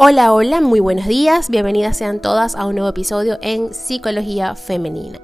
Hola, hola, muy buenos días, bienvenidas sean todas a un nuevo episodio en Psicología Femenina.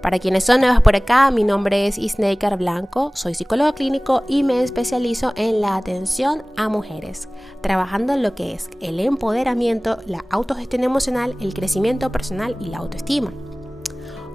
Para quienes son nuevas por acá, mi nombre es Isneikar Blanco, soy psicólogo clínico y me especializo en la atención a mujeres, trabajando en lo que es el empoderamiento, la autogestión emocional, el crecimiento personal y la autoestima.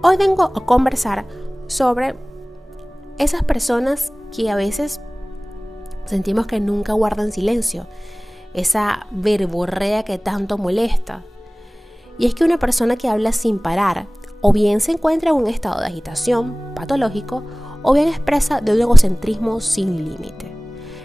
Hoy vengo a conversar sobre esas personas que a veces sentimos que nunca guardan silencio esa verborrea que tanto molesta. Y es que una persona que habla sin parar, o bien se encuentra en un estado de agitación patológico, o bien expresa de un egocentrismo sin límite.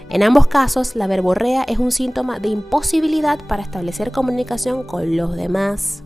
En ambos casos, la verborrea es un síntoma de imposibilidad para establecer comunicación con los demás.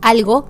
Algo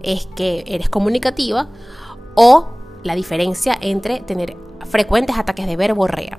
es que eres comunicativa o la diferencia entre tener frecuentes ataques de verborrea.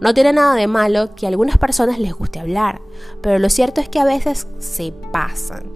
No tiene nada de malo que a algunas personas les guste hablar, pero lo cierto es que a veces se pasan.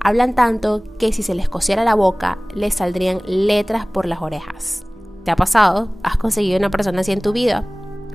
Hablan tanto que si se les cosiera la boca, les saldrían letras por las orejas. ¿Te ha pasado? ¿Has conseguido una persona así en tu vida?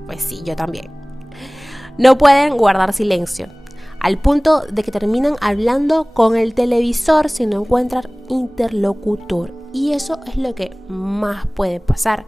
Pues sí, yo también. No pueden guardar silencio, al punto de que terminan hablando con el televisor si no encuentran interlocutor. Y eso es lo que más puede pasar.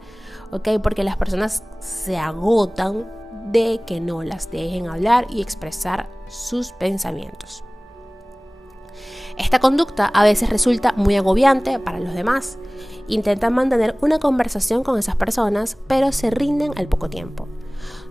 Porque las personas se agotan de que no las dejen hablar y expresar sus pensamientos. Esta conducta a veces resulta muy agobiante para los demás. Intentan mantener una conversación con esas personas, pero se rinden al poco tiempo.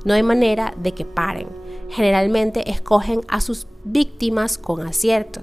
No hay manera de que paren. Generalmente escogen a sus víctimas con acierto.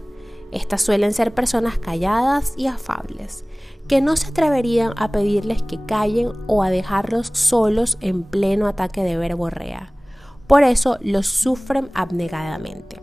Estas suelen ser personas calladas y afables, que no se atreverían a pedirles que callen o a dejarlos solos en pleno ataque de verborrea. Por eso los sufren abnegadamente.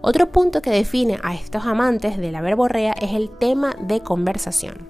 Otro punto que define a estos amantes de la verborrea es el tema de conversación.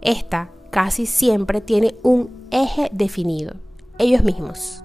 Esta casi siempre tiene un eje definido, ellos mismos.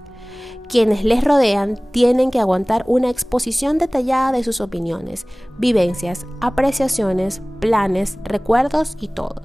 Quienes les rodean tienen que aguantar una exposición detallada de sus opiniones, vivencias, apreciaciones, planes, recuerdos y todo.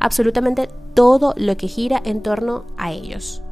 Absolutamente todo lo que gira en torno a ellos.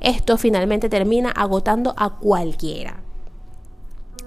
Esto finalmente termina agotando a cualquiera.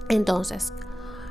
Entonces,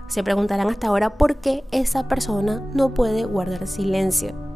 se preguntarán hasta ahora por qué esa persona no puede guardar silencio.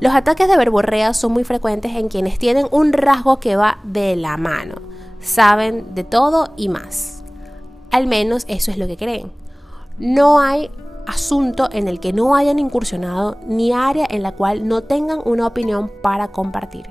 Los ataques de verborrea son muy frecuentes en quienes tienen un rasgo que va de la mano. Saben de todo y más. Al menos eso es lo que creen. No hay asunto en el que no hayan incursionado ni área en la cual no tengan una opinión para compartir.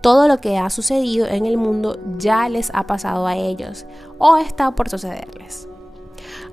Todo lo que ha sucedido en el mundo ya les ha pasado a ellos o está por sucederles.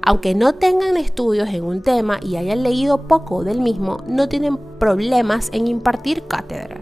Aunque no tengan estudios en un tema y hayan leído poco del mismo, no tienen problemas en impartir cátedra.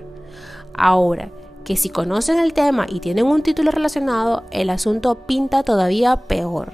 Ahora, que si conocen el tema y tienen un título relacionado, el asunto pinta todavía peor.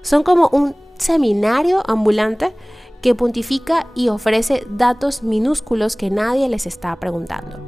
Son como un seminario ambulante que puntifica y ofrece datos minúsculos que nadie les está preguntando.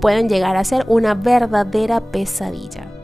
Pueden llegar a ser una verdadera pesadilla.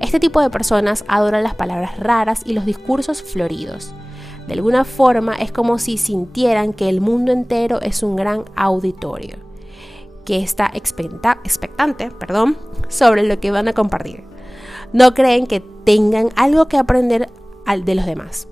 Este tipo de personas adoran las palabras raras y los discursos floridos. De alguna forma es como si sintieran que el mundo entero es un gran auditorio, que está expectante perdón, sobre lo que van a compartir. No creen que tengan algo que aprender de los demás.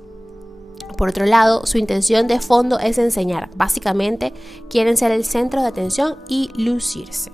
Por otro lado, su intención de fondo es enseñar. Básicamente, quieren ser el centro de atención y lucirse.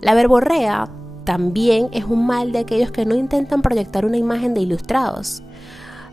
La verborrea también es un mal de aquellos que no intentan proyectar una imagen de ilustrados.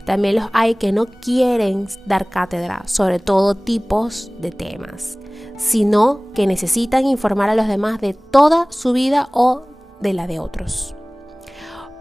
También los hay que no quieren dar cátedra sobre todo tipos de temas, sino que necesitan informar a los demás de toda su vida o de la de otros.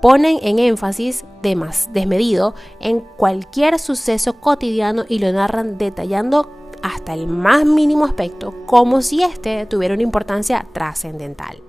Ponen en énfasis de más desmedido en cualquier suceso cotidiano y lo narran detallando hasta el más mínimo aspecto, como si éste tuviera una importancia trascendental.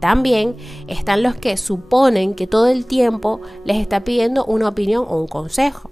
También están los que suponen que todo el tiempo les está pidiendo una opinión o un consejo.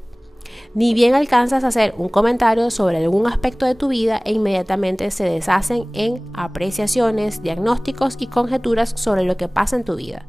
Ni bien alcanzas a hacer un comentario sobre algún aspecto de tu vida e inmediatamente se deshacen en apreciaciones, diagnósticos y conjeturas sobre lo que pasa en tu vida,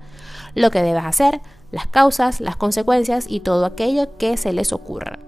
lo que debes hacer, las causas, las consecuencias y todo aquello que se les ocurra.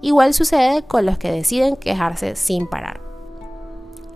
Igual sucede con los que deciden quejarse sin parar.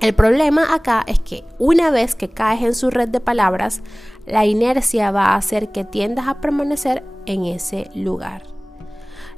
El problema acá es que una vez que caes en su red de palabras, la inercia va a hacer que tiendas a permanecer en ese lugar.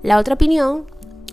La otra opinión,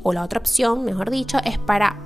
o la otra opción, mejor dicho, es para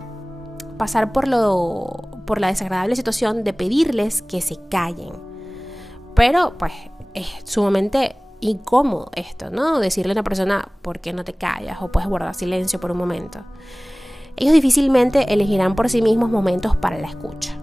pasar por, la desagradable situación de pedirles que se callen. Pero pues es sumamente incómodo esto, ¿no? Decirle a una persona, ¿por qué no te callas? O puedes guardar silencio por un momento ellos difícilmente elegirán por sí mismos momentos para la escucha.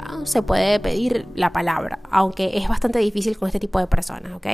Ah, se puede pedir la palabra, aunque es bastante difícil con este tipo de personas, ¿ok?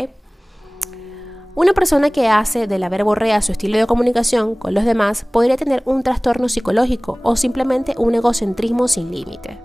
Una persona que hace de la verborrea su estilo de comunicación con los demás podría tener un trastorno psicológico o simplemente un egocentrismo sin límite.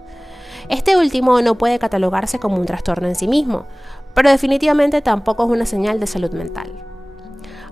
Este último no puede catalogarse como un trastorno en sí mismo, pero definitivamente tampoco es una señal de salud mental.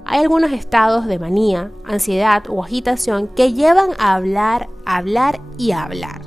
Hay algunos estados de manía, ansiedad o agitación que llevan a hablar, hablar y hablar.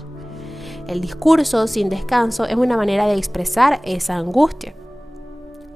El discurso sin descanso es una manera de expresar esa angustia.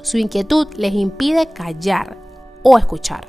Su inquietud les impide callar o escuchar.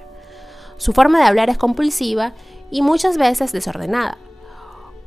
Su forma de hablar es compulsiva y muchas veces desordenada.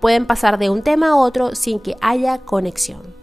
Pueden pasar de un tema a otro sin que haya conexión.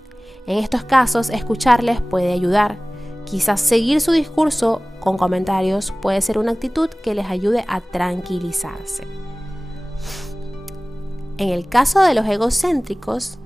En estos casos, escucharles puede ayudar. Quizás seguir su discurso con comentarios puede ser una actitud que les ayude a tranquilizarse. En el caso de los egocéntricos,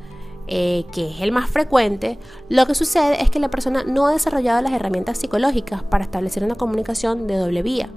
eh, que es el más frecuente, lo que sucede es que la persona no ha desarrollado las herramientas psicológicas para establecer una comunicación de doble vía.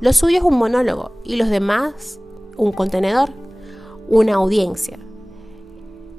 Lo suyo es un monólogo y los demás un contenedor, una audiencia.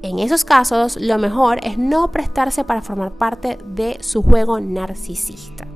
En esos casos, lo mejor es no prestarse para formar parte de su juego narcisista.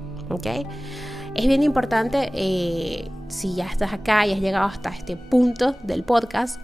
Es bien importante, eh, si ya estás acá y has llegado hasta este punto del podcast,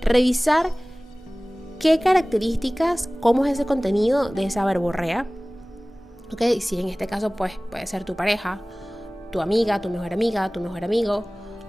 revisar qué características, cómo es ese contenido de esa verborrea. ¿okay? Si en este caso pues, puede ser tu pareja, tu amiga, tu mejor amiga, tu mejor amigo,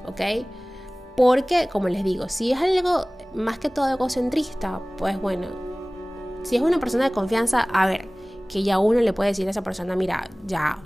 ¿ok? Porque, como les digo, si es algo más que todo egocentrista, pues bueno, si es una persona de confianza, a ver, que ya uno le puede decir a esa persona, mira, ya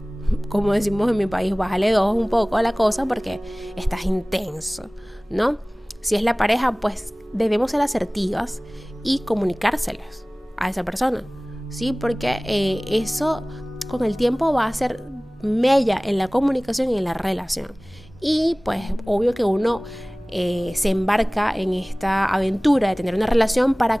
como decimos en mi país, bájale dos un poco a la cosa porque estás intenso, ¿no? Si es la pareja, pues debemos ser asertivas y comunicárselas a esa persona, ¿sí? Porque eh, eso con el tiempo va a ser mella en la comunicación y en la relación. Y pues obvio que uno eh, se embarca en esta aventura de tener una relación para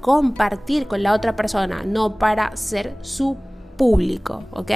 compartir con la otra persona, no para ser su público, ¿ok?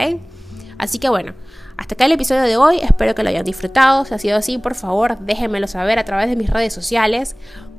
Así que bueno, hasta acá el episodio de hoy, espero que lo hayan disfrutado, si ha sido así, por favor déjenmelo saber a través de mis redes sociales,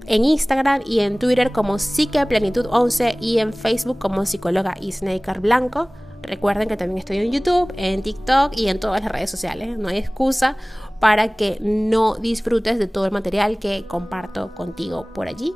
en Instagram y en Twitter como psiqueplenitud11 y en Facebook como psicóloga Isnaker Blanco. Recuerden que también estoy en YouTube, en TikTok y en todas las redes sociales. No hay excusa para que no disfrutes de todo el material que comparto contigo por allí.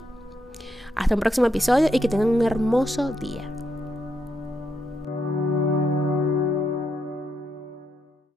Hasta un próximo episodio y que tengan un hermoso día.